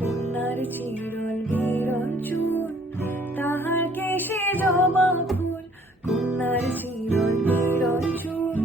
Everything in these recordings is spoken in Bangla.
কন্যার চিরল বিরল চুল, তাহার কেশে জবা ফুল। কন্যার চিরল বিরল চুল,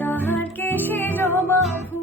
তাহার কেশে জবা ফুল।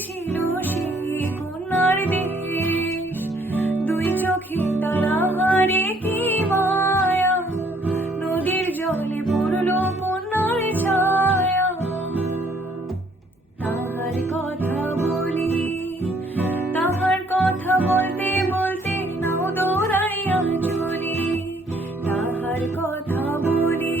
তাহার কথা বলি,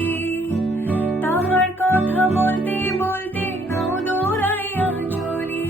তাহার কথা বলতে বলতে নাও দৌড়াইয়া চলি।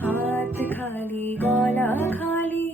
হাত খালি, গলা খালি,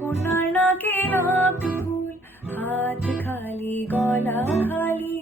কোনার নাকে নাক ফুল। হাত খালি, গলা খালি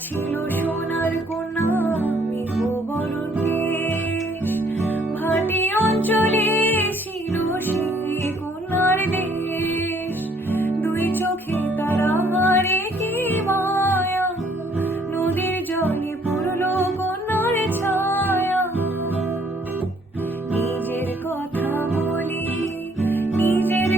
ছিল সোনার কোন